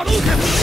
あろうか。